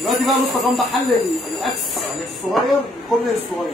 دلوقتي بقى مصطفى ده حل الأكس الصغير الكوبلين الصغير.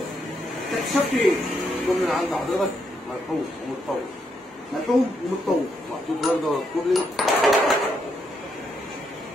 اكتشفت إيه؟ كل اللي عند حضرتك ملحوظ ومتطور. ملحوم ومتطور. محطوط ورده ورا الكوبلي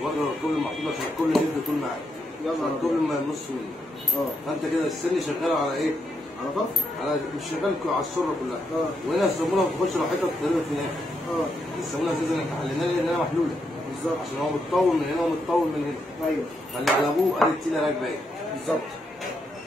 ورده ورا الكوبلي محطوط عشان الكوبلي يفضل طول معاك. يلا يا الكوبلي ما ينص منه. آه. فأنت كده السن شغال على إيه؟ على طرف على مش شغال على السرة كلها. آه. وهنا الصابونه بتخش راحتها تقريبا في هناك آه الصابونه أساسا إحنا حليناها لانها محلولة. بالظبط. عشان هو متطول من هنا ومتطول من هنا. أيوه. فاللي على أبوه قال التيله راكبه إيه بالظبط.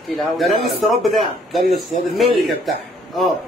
كيلو ده الاستيراد بتاعك. ده الاستيراد الفابريكا بتاعها. آه.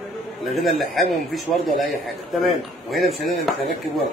لغينا اللحام ومفيش ورده ولا أي حاجة. تمام. وهنا مش هننا مش هنركب ورده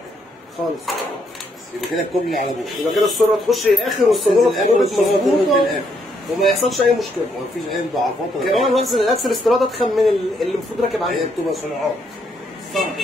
خالص. يبقى كده الكوبلي على أبوه. يبقى كده السرة تخش للاخر تخرج تنزل مظبوطة. للآخر. وما يحصلش أي مشكلة. ومفيش أي مضاعفات. ولا كمان ان الأكس الاستيراد اتخن من ال- اللي المفروض راكب هي عليه بتبقى صناعات صناعات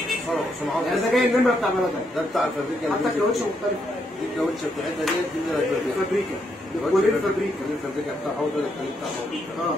صناعات يعني ده جاي النمرة بتاع بلدك. ده بتاع الفابريكا حتى الكاوتش فيه. مختلف. دي الكاوتشه بتاعتها ديت دي اللي راكبه فيها فابريكا الكاوتش ودي الفابريكا. الفابريكا. دي الفابريكا بتاعها وده الكلام بتاعها موجود. آه.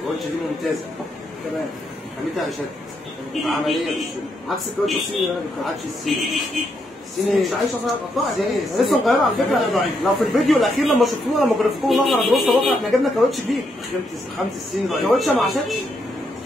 الكاوتشه دي ممتازة. تمام. خامتها أشد. عملية. في السوق عكس الكاوتش الصيني عادش الصيني. الصيني مش عايشه قطاع الصيني- لسه مغيره على فكرة. لو في الفيديو الأخير لما شفتوه لما كنا في كل نهر عند وسط واقع. إحنا جبنا كاوتش جديد. خامة خامة الصيني ضعيفة كاوتشه ما عاشتش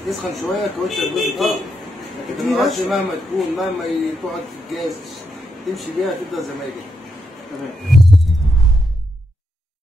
يسخن شوية الكاوتشه الجزء آه. لكن ناشفة. مهما تكون مهما تقعد في الجاز تمشي بيها تفضل زي ما هي تمام.